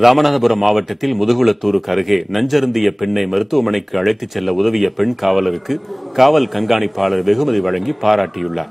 ராமநாதபுரம் மாவட்டத்தில் முதுகுளத்தூருக்கு அருகே நஞ்சருந்திய பெண்ணை மருத்துவமனைக்கு அழைத்துச் செல்ல உதவிய பெண் காவலருக்கு காவல் கண்காணிப்பாளர் வெகுமதி வழங்கி பாராட்டியுள்ளார்.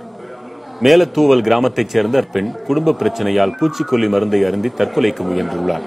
மேலத்தூவல் கிராமத்தைச் சேர்ந்த பெண் குடும்ப பிரச்சனையால் பூச்சிக்கொல்லி மருந்தை அருந்தி தற்கொலைக்கு முயன்றுள்ளார்.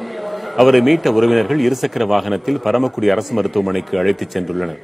அவரை மீட்ட உறவினர்கள் இருசக்கர வாகனத்தில் பரமக்குடி அரசு மருத்துவமனைக்கு அழைத்துச் சென்றுள்ளனர்.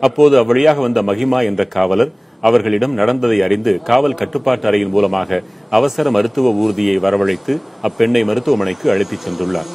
அப்போது அவ்வழியாக வந்த மகிமா என்ற காவலர் அவர்களிடம் நடந்ததை அறிந்து காவல் கட்டுப்பாட்டு அறையின் மூலமாக அவசர மருத்துவ ஊர்தியை வரவழைத்து அப்பெண்ணை மருத்துவமனைக்கு அழைத்துச் சென்றுள்ளார்.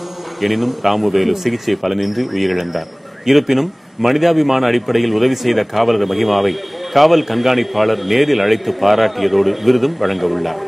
எனினும் ராமுவேலு சிகிச்சை பலனின்றி உயிரிழந்தார். இருப்பினும் மனிதாபிமான அடிப்படையில் உதவி செய்த காவலர் மகிமாவை காவல் கண்காணிப்பாளர் நேரில் அழைத்து பாராட்டியதோடு விருதும் வழங்க உள்ளார்.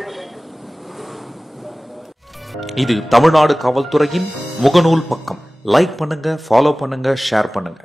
இது தமிழ்நாடு காவல்துறையின் முகநூல் பக்கம். லைக் பண்ணுங்க ஃபாலோ பண்ணுங்க ஷேர் பண்ணுங்க.